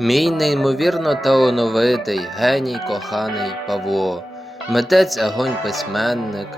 Мій неймовірно талановитий, геній коханий Павло, митець агонь письменник,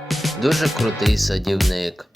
дуже крутий садівник,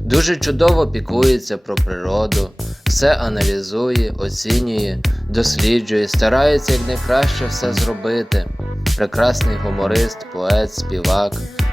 дуже чудово піклується про природу, все аналізує, оцінює, досліджує, старається якнайкраще все зробити. Прекрасний гуморист, поет, співак,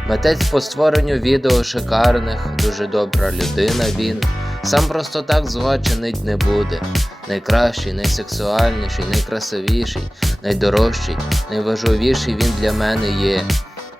митець по створенню відео шикарних, дуже добра людина він. Сам просто так зла чинить не буде. Найкращий, найсексуальніший, найкрасивіший, найдорожчий, найважливіший він для мене є.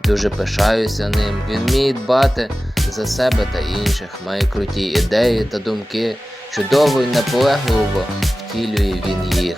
Дуже пишаюся ним. Він вміє дбати за себе та інших, має круті ідеї та думки. Чудово і наполегливо втілює він їх.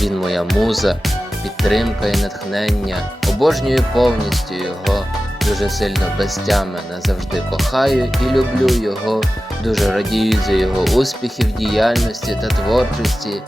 Він моя муза, підтримка і натхнення. Обожнюю повністю його. Дуже сильно без тями назавжди кохаю і люблю його. Дуже радію за його успіхи в діяльності та творчості.